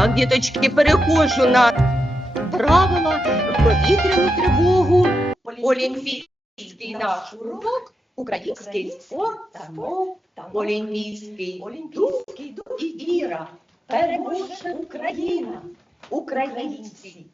Так, діточки, переходжу на правила повітряну тривогу. Олімпійський наш урок, український спорт та мов, олімпійський Олімпійський дух і віра. Переможе Україна, українці.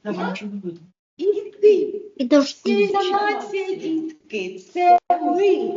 І ти, сильна нація, дітки, це ми.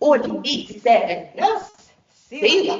Олімпій серед нас, сила,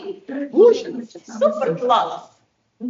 мужність, суперклас.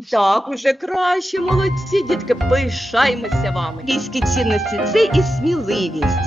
Так, уже краще, молодці, дітки, пишаємося вами. Київські цінності це і сміливість,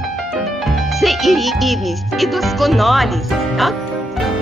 це і рівність, і досконалість, так?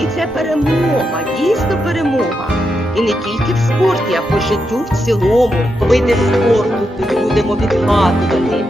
І це перемога, дійсно перемога. І не тільки в спорті, а по життю в цілому. Види спорту будемо відгадувати.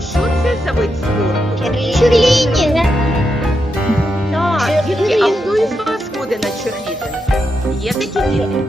Що це за вид спорту? Черлінінг. Так, дітки, а хто із вас ходить на черлідинг? Є такі діти?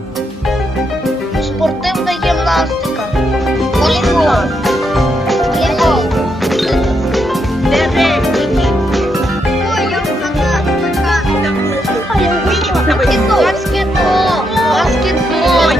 Баскетбол. Баскетбол. Баскетбол.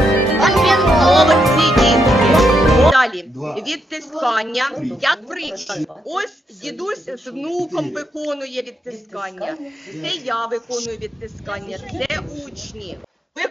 Баскетбол. Далі відтискання. Як притчі. Ось дідусь з внуком виконує відтискання. Це я виконую відтискання. Це учні.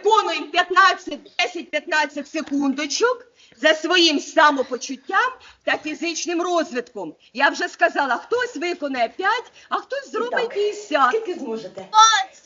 Виконуємо 15, 10-15 секундочок за своїм самопочуттям та фізичним розвитком. Я вже сказала, хтось виконає 5, а хтось зробить Так. 50. Скільки зможете?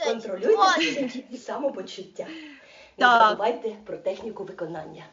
Контролюйте Двадцять. і самопочуття. Не Так. забувайте про техніку виконання.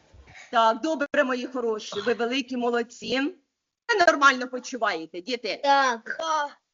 Так, добре, мої хороші, ви великі молодці. Ви нормально почуваєте, діти. Так.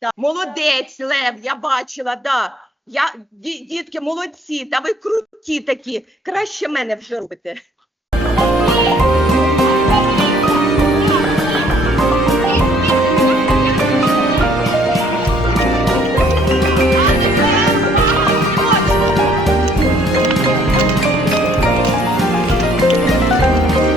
Так. Молодець, Лев, я бачила, да. Я, ді- дітки, молодці, та ви круті такі. Краще мене вже робите.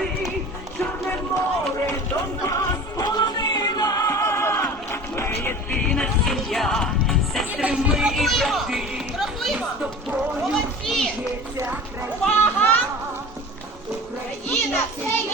Чорне море, Донбас, полонина, ми єдина сім'я, сестри ми брати. З тобою б'ється Увага! Україна! Це